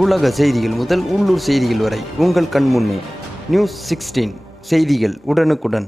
உலக செய்திகள் முதல் உள்ளூர் செய்திகள் வரை உங்கள் கண் முன்னே. நியூஸ் சிக்ஸ்டீன் செய்திகள் உடனுக்குடன்.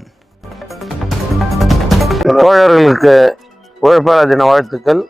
தோழர்களுக்கு உழைப்பாளர் தின வாழ்த்துக்கள்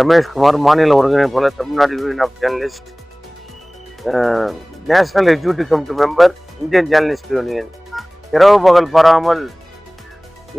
ரமேஷ்குமார் மாநில ஒருங்கிணைப்பாளர் Tamil Nadu union of journalist national executive committee member Indian journalist union இரவு பகல் பாராமல்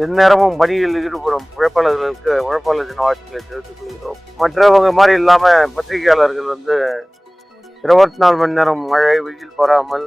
எந்நேரமும் பணியில் ஈடுபடும் உழைப்பாளர்களுக்கு உழைப்பாளர் தின வாழ்த்துக்களை தெரிவித்துக் கொள்கிறோம். மற்றவங்க மாதிரி இல்லாமல் பத்திரிகையாளர்கள் வந்து இருபத்தி நாலு மணி நேரம் மழை வெயில் பராமல்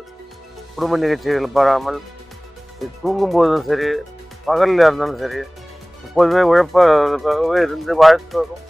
குடும்ப நிகழ்ச்சிகள் பாராமல் தூங்கும்போதும் சரி பகலில் இருந்தாலும் சரி எப்போதுமே உழைப்பாளர்களுக்காகவே இருந்து வாழ்த்து வரும்.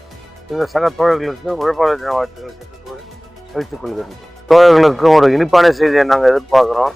இந்த சக தோழர்களுக்கு உழைப்பாளர் தின வாழ்த்துக்களை தெரிவித்துக் வைத்துக் கொள்கிறேன். தோழர்களுக்கும் ஒரு இனிப்பான செய்தியை நாங்கள் எதிர்பார்க்குறோம்.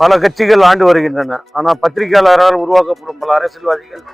பல கட்சிகள் ஆண்டு வருகின்றன. ஆனால் பத்திரிகையாளரால் உருவாக்கப்படும் பல அரசியல்வாதிகள்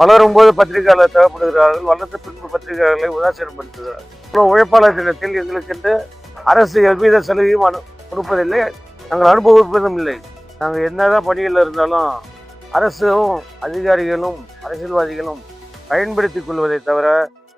வளரும் போது பத்திரிகையாளர் தேவைப்படுகிறார்கள் வளர்ந்த பின்பு பத்திரிகையாளர்களை உதாசீனப்படுத்துகிறார்கள் உழைப்பாளர் தினத்தில் எங்களுக்கென்று அரசு எவ்வித சலுகையும் அனு கொடுப்பதில்லை. நாங்கள் அனுபவிப்பதும் இல்லை. நாங்கள் என்னதான் பணியில் இருந்தாலும் அரசும் அதிகாரிகளும் அரசியல்வாதிகளும் பயன்படுத்திக் கொள்வதை தவிர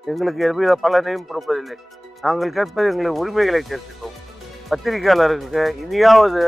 எங்களுக்கு எவ்வித பலனையும் கொடுப்பதில்லை. நாங்கள் கேட்பது எங்களுக்கு உரிமைகளை கேட்கிறோம் பத்திரிகையாளர்களுக்கு இனியாவது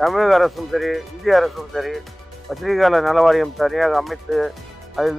தமிழக அரசும் சரி இந்திய அரசும் சரி பத்திரிகையாளர் நல வாரியம் தனியாக அமைத்து அது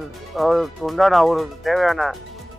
அவருக்கு உண்டான அவருக்கு தேவையான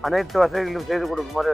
அனைத்து வசதிகளும் செய்து கொடுக்குமாறு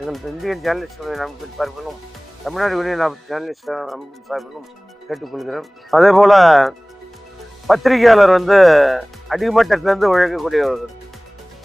எங்கள் இந்தியன் ஜேர்னலிஸ்ட் யூனியன் அமைப்பின் சார்பிலும் தமிழ்நாடு யூனியன் ஆஃப் ஜேர்னலிஸ்ட் அமைப்பின் சார்பிலும் கேட்டுக்கொள்கிறேன். அதே போல் பத்திரிகையாளர் வந்து அடிமட்டத்திலேருந்து உழைக்கக்கூடியவர்கள்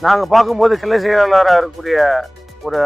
நாங்கள் பார்க்கும்போது கிளை செயலாளராக இருக்கக்கூடிய ஒரு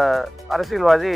அரசியல்வாதி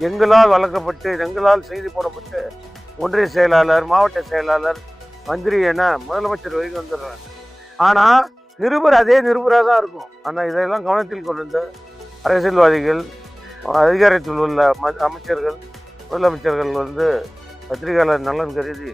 எங்களால் வளர்க்கப்பட்டு எங்களால் செய்தி போடப்பட்டு ஒன்றிய செயலாளர் மாவட்ட செயலாளர் மந்திரி என முதலமைச்சர் வரைக்கும் வந்துடுறாங்க ஆனால் நிருபர் அதே நிருபராக தான் இருக்கும். ஆனால் இதையெல்லாம் கவனத்தில் கொண்டு வந்து அரசியல்வாதிகள் அதிகாரத்தில் உள்ள ம- அமைச்சர்கள் முதலமைச்சர்கள் வந்து பத்திரிகையாளர் நலன் கருதி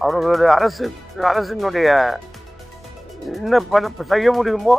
அவர்களுடைய அரசு அரசினுடைய என்ன பண்ண செய்ய முடியுமோ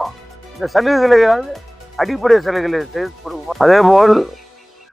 இந்த சலுகைகளையாவது அடிப்படை சலுகைகளை செய்து கொடுக்குமோ அதே போல்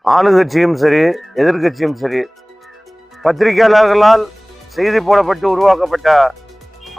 ஆளுங்கட்சியும் சரி எதிர்க்கட்சியும் சரி பத்திரிகையாளர்களால் செய்தி போடப்பட்டு உருவாக்கப்பட்ட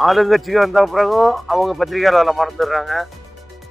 ஆளுங்கட்சிக்கு வந்த பிறகும் அவங்க பத்திரிகையாளர்களை மறந்துடுறாங்க.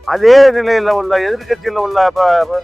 அதே நிலையில் உள்ள எதிர்க்கட்சியில் உள்ள ப-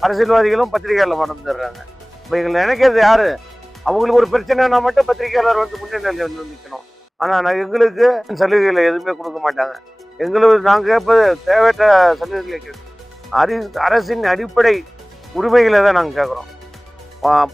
அரசியல்வாதிகளும் பத்திரிகையாளர் மறந்துடுறாங்க. இப்போ எங்களை நினைக்கிறது யாரு? அவங்களுக்கு ஒரு பிரச்சனைனா மட்டும் பத்திரிகையாளர் வந்து முன்னணியில் வந்து நிற்கணும் ஆனால் நான் எங்களுக்கு சலுகைகளை எதுவுமே கொடுக்க மாட்டாங்க. எங்களுக்கு நாங்கள் கேட்பது தேவையற்ற சலுகைகளை கேட்குறோம் அரி அரசின் அடிப்படை உரிமைகளை தான் நாங்கள் கேட்குறோம்.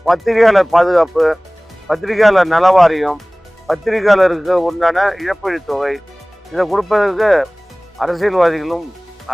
பத்திரிகையாளர் பாதுகாப்பு பத்திரிகையாளர் நலவாரியம் பத்திரிகையாளருக்கு உண்டான இழப்பீடு தொகை. இதை கொடுப்பதற்கு அரசியல்வாதிகளும்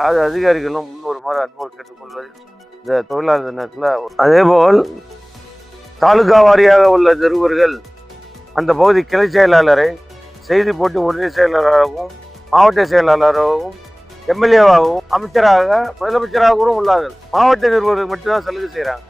அது அதிகாரிகளும் இன்னொரு மாதிரி அன்போடு கேட்டுக்கொள்வது இந்த தொழிலாளர் தினத்தில். அதேபோல் தாலுகா வாரியாக உள்ள நிருபர்கள் அந்த பகுதி கிளை செயலாளரை செய்தி போட்டி ஒன்றிய செயலாளராகவும் மாவட்ட செயலாளராகவும் எம்எல்ஏவாகவும் அமைச்சராக முதலமைச்சராகவும் உள்ளார்கள். மாவட்ட நிர்வாகிகள் மட்டும்தான் சலுகை செய்கிறாங்க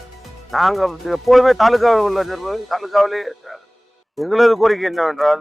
நாங்கள் எப்போதுமே தாலுகாவில் உள்ள நிர்வாகிகள் தாலுகாவிலே இருக்கிறார்கள் எங்களது கோரிக்கை என்னவென்றால்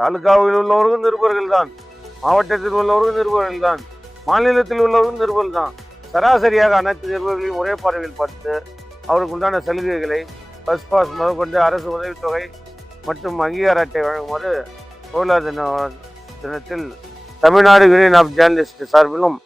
தாலுகாவில் உள்ளவர்கள் நிருபர்கள் தான் மாவட்டத்தில் உள்ளவர்கள் நிருபர்கள் தான் மாநிலத்தில் உள்ளவர்கள் நிருபர்கள் தான். சராசரியாக அனைத்து நிருபர்களையும் ஒரே பார்வையில் பார்த்து அவருக்கு உண்டான சலுகைகளை பஸ் பாஸ் முதற்கொண்டு அரசு உதவித்தொகை மற்றும் அங்கீகார அட்டை வழங்குமாறு தொழிலாளர் தின தினத்தில் தமிழ்நாடு யூனியன் ஆஃப் ஜேர்னலிஸ்ட் சார்பிலும்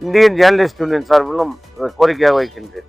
இந்தியன் ஜேர்னலிஸ்ட் யூனியன் சார்பிலும் கோரிக்கையாக வைக்கின்றேன்.